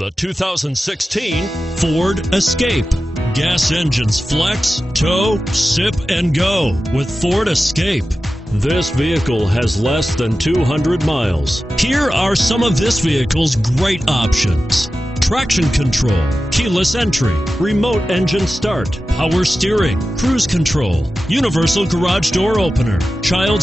The 2016 Ford Escape. Gas engines flex, tow, sip, and go with Ford Escape. This vehicle has less than 200 miles. Here are some of this vehicle's great options traction control, keyless entry, remote engine start, power steering, cruise control, universal garage door opener, child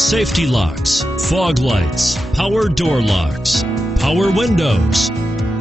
safety locks, fog lights, power door locks, power windows.